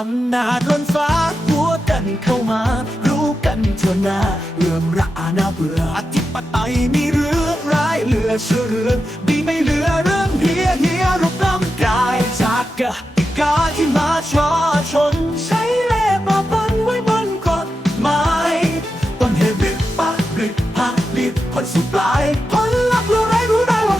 อำนาจล้นฟ้าหัวกันเข้ามา รู้กันทั่วหน้าเรื่องระอาณาเบื่ออธิปไตยมีเรื่องร้ายเหลือเชื่อเรื่องดีไม่เหลือเรื่องเฮียเฮียรบกร่างกายจากกติกาที่มาชอ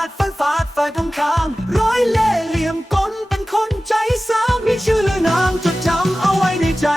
าดฟันฟาดฝ่ายตรงข้ามร้อยเล่เหลี่ยมกลเป็นคนใจสามมีชื่อและนามจดจำเอาไว้ในใจ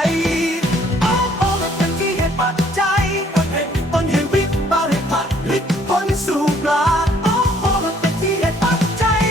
โอ้โอ้เป็นที่เหตุปัจจัยต้นเหตุต้นเหตุวิปริตผลิตผลสู่ปลาโอ้โอ้เป็นที่เหตุปัจจัย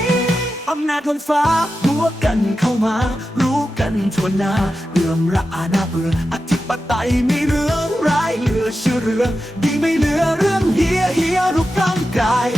อำนาจบนฟ้าหัวกันเข้ามา รู้กันทั่วหน้าเลื่อมระอาหน้าเบื่ออธิปไตยมีเรื่องร้ายเหลือเชื่อเรื่องดีไม่เหลือเรื่องเฮียเฮียรูปร่างกาย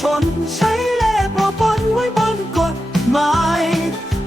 ชน ใช้เล่ห์ปลอบปนไว้บนกฎหมาย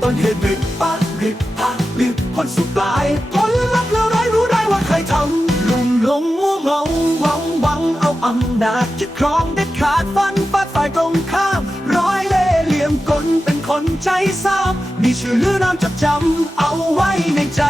ต้นเหตุบิดปะริบพักลิบผลสุดปลายผลลัพธ์แล้วร้ายรู้ได้ว่าใครทำลุ่มหลงมัวเมาหวังหวังเอาอำนาจยึดครองเด็ดขาดฟันฟาดฝ่ายตรงข้ามร้อยเล่ห์เหลี่ยมกลเป็นคนใจซ้ำมีชื่อลือนามจดจำเอาไว้ในใจ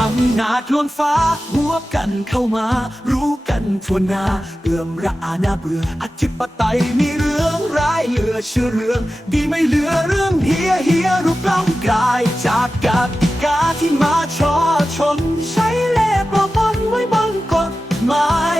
อำนาจลวงฟ้าหัวกันเข้ามารู้ ทั่วนาเอื่อมระอาหน้าเบื่ออธิปไตยมีเรื่องร้ายเหลือเชื่อเรื่อง ดีไม่เหลือเรื่องเฮียเฮียรูปร่างกาย จากกติกาที่มาชอชน ใช้เล่ปลอบปนไว้บนกฎหมาย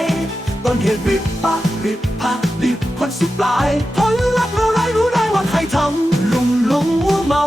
ต้นเหตุริบปะริบพะริบผลสุดปลายผลลัพธ์เราไรรู้ได้ว่าใครทำลุ่มหลงมัวเมา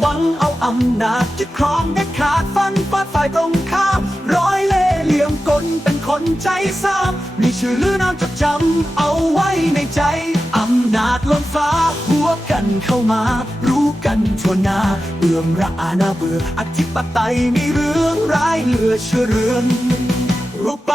หวังเอาอำนาจยึดครองเด็ดขาดฟันฟาดฝ่ายตรง เป็นคนใจซ้ำมีชื่อลือนามจดจำเอาไว้ในใจ อำนาจล้นฟ้าหัวกันเข้ามา รู้กันทั่วหน้าเอื่อมระอาณาเบื่ออธิปไตยมีเรื่องร้ายเหลือเชื่อเรื่องรุกไป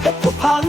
เพชรพัง